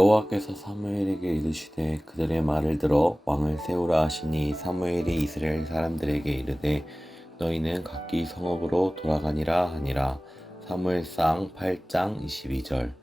여호와께서 사무엘에게 이르시되 그들의 말을 들어 왕을 세우라 하시니 사무엘이 이스라엘 사람들에게 이르되 너희는 각기 성읍으로 돌아가니라 하니라 사무엘상 8장 22절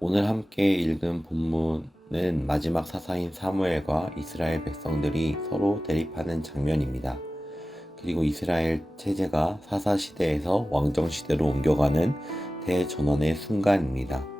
오늘 함께 읽은 본문은 마지막 사사인 사무엘과 이스라엘 백성들이 서로 대립하는 장면입니다. 그리고 이스라엘 체제가 사사 시대에서 왕정 시대로 옮겨가는 대전환의 순간입니다.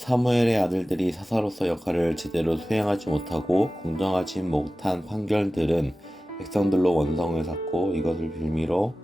사무엘의 아들들이 사사로서 역할을 제대로 수행하지 못하고 공정하지 못한 판결들은 백성들로 원성을 샀고 이것을 빌미로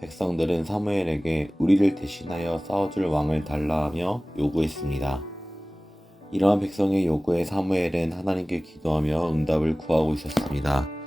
백성들은 사무엘에게 우리를 대신하여 싸워줄 왕을 달라하며 요구했습니다. 이러한 백성의 요구에 사무엘은 하나님께 기도하며 응답을 구하고 있었습니다.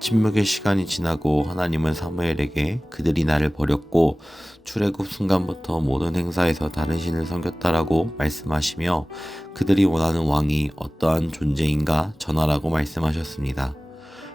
침묵의 시간이 지나고 하나님은 사무엘에게 그들이 나를 버렸고 출애굽 순간부터 모든 행사에서 다른 신을 섬겼다라고 말씀하시며 그들이 원하는 왕이 어떠한 존재인가 전하라고 말씀하셨습니다.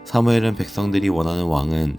사무엘은 백성들이 원하는 왕은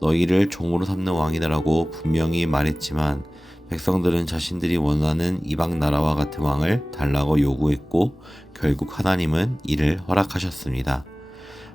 너희를 종으로 삼는 왕이다라고 분명히 말했지만 백성들은 자신들이 원하는 이방 나라와 같은 왕을 달라고 요구했고 결국 하나님은 이를 허락하셨습니다.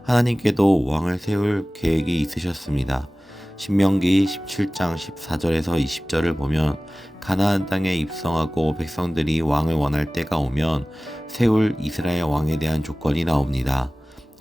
하나님께도 왕을 세울 계획이 있으셨습니다. 신명기 17장 14절에서 20절을 보면 가나안 땅에 입성하고 백성들이 왕을 원할 때가 오면 세울 이스라엘 왕에 대한 조건이 나옵니다.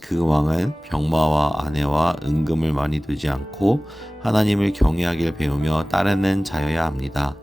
그 왕은 병마와 아내와 은금을 많이 두지 않고 하나님을 경외하길 배우며 따르는 자여야 합니다.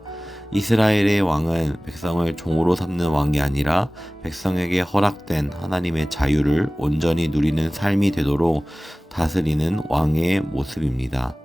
이스라엘의 왕은 백성을 종으로 삼는 왕이 아니라 백성에게 허락된 하나님의 자유를 온전히 누리는 삶이 되도록 다스리는 왕의 모습입니다.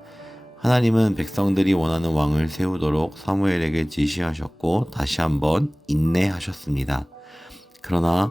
하나님은 백성들이 원하는 왕을 세우도록 사무엘에게 지시하셨고 다시 한번 인내하셨습니다. 그러나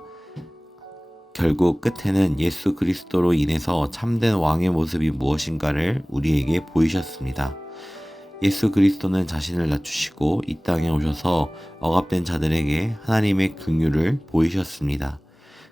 결국 끝에는 예수 그리스도로 인해서 참된 왕의 모습이 무엇인가를 우리에게 보이셨습니다. 예수 그리스도는 자신을 낮추시고 이 땅에 오셔서 억압된 자들에게 하나님의 긍휼을 보이셨습니다.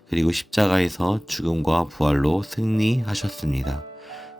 그리고 십자가에서 죽음과 부활로 승리하셨습니다.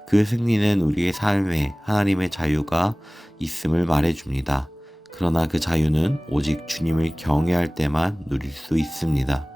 그 승리는 우리의 삶에 하나님의 자유가 있음을 말해줍니다. 그러나 그 자유는 오직 주님을 경외할 때만 누릴 수 있습니다.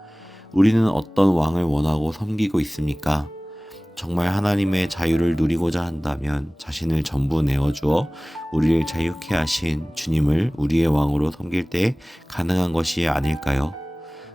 우리는 어떤 왕을 원하고 섬기고 있습니까? 정말 하나님의 자유를 누리고자 한다면 자신을 전부 내어주어 우리를 자유케 하신 주님을 우리의 왕으로 섬길 때 가능한 것이 아닐까요?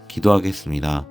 기도하겠습니다.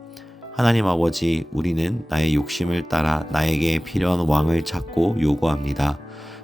하나님 아버지, 우리는 나의 욕심을 따라 나에게 필요한 왕을 찾고 요구합니다.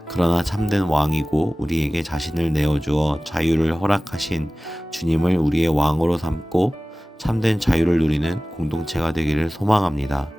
그러나 참된 왕이고 우리에게 자신을 내어주어 자유를 허락하신 주님을 우리의 왕으로 삼고 참된 자유를 누리는 공동체가 되기를 소망합니다.